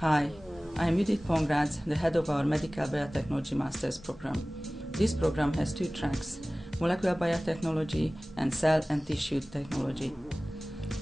Hi, I am Judith Pongrácz, the head of our Medical Biotechnology Master's program. This program has two tracks molecular biotechnology and cell and tissue technology.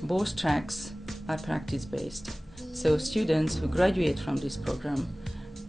Both tracks are practice based, so students who graduate from this program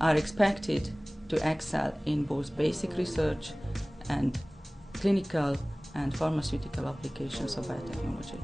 are expected to excel in both basic research and clinical and pharmaceutical applications of biotechnology.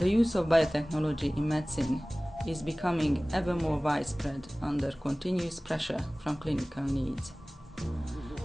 The use of biotechnology in medicine is becoming ever more widespread under continuous pressure from clinical needs.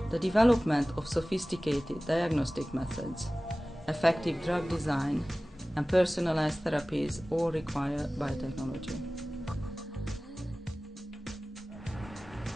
The development of sophisticated diagnostic methods, effective drug design, and personalized therapies all require biotechnology.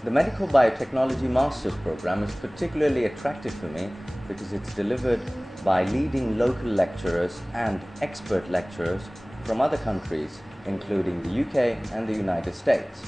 The Medical Biotechnology Master's Program is particularly attractive for me because it's delivered by leading local lecturers and expert lecturers from other countries, including the UK and the United States.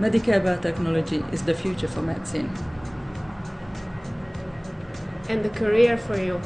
Medical biotechnology is the future for medicine. And the career for you?